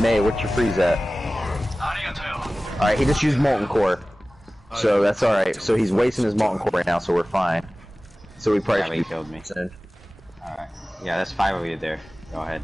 Mei, what's your freeze at? Alright, he just used Molten Core. So that's alright. So he's wasting his Molten Core right now, so we're fine. So we probably Yeah, he killed me. Alright. Yeah, that's five of you there. Go ahead.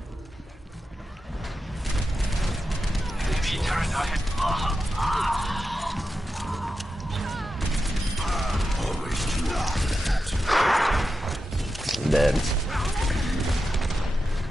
I'm dead.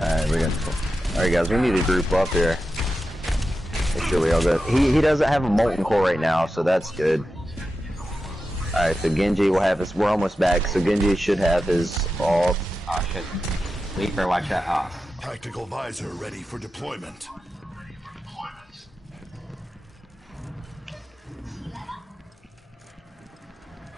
Alright, we're gonna. Alright, guys, we need to group up here. Make sure we all good. He he doesn't have a molten core right now, so that's good. Alright, so Genji will have his. We're almost back, so Genji should have his all. Oh shit. Reaper, watch out. Oh. Tactical visor ready for deployment.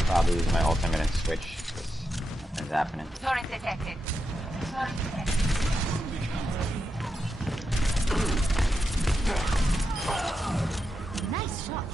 Probably use my ultimate and switch. 'Cause Nothing's happening. Torrent detected. Torrent detected. Nice shot.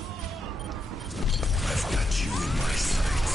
I've got you in my sights.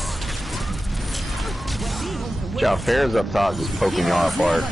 Joe Fair's up top, just poking y'all apart.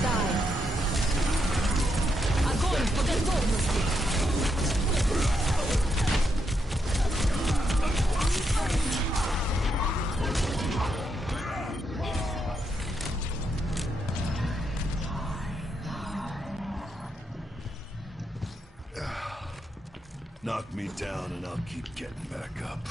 Knock me down and I'll keep getting back up.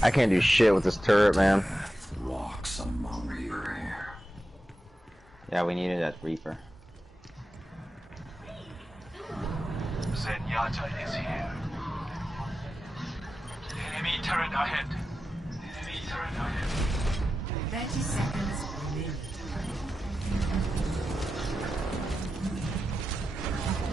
I can't do shit with this turret, man. Walks among you. Yeah, we needed that Reaper. Zenyatta is here. Enemy turret ahead.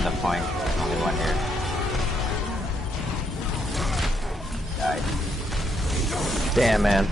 On the point. Only one here. Died. Damn, man.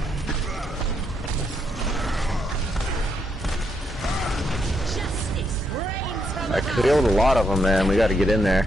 Justice rains from I killed a lot of them, man. We got to get in there.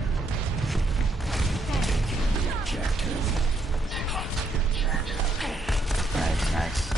Nice, nice.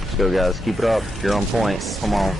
Let's go, guys. Keep it up. You're on point. Come on.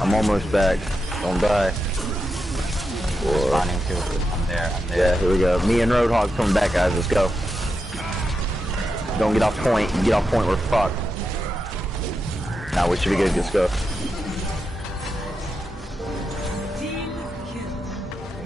I'm almost back. Don't die. Spawning too. I'm there, I'm there. Yeah, here we go. Me and Roadhog coming back, guys. Let's go. Don't get off point. You get off point, we're fucked. Nah, we should be good. Let's go.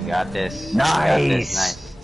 We got this. We got this. Nice. Nice.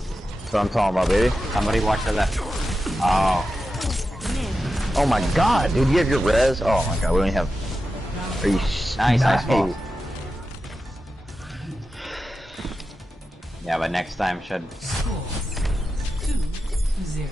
That's what I'm talking about, baby. Somebody watch the left. Oh. Oh my god, dude, you have your res? Oh my god, we don't have. Are you Nice, nice. Nice. Yeah, but next time should. Score two zero.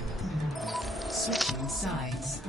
Switching sides.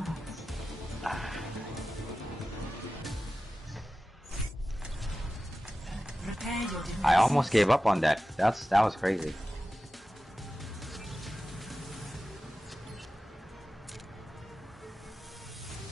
I almost gave up on that. That's that was crazy.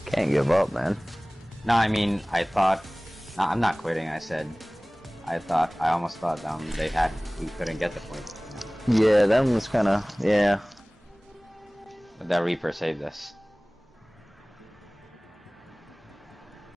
Can't give up, man. No, I mean I thought. No, I'm not quitting. I said. I thought. I almost thought um they had. We couldn't get the point. Yeah, that one was kind of. Yeah. But that Reaper saved us.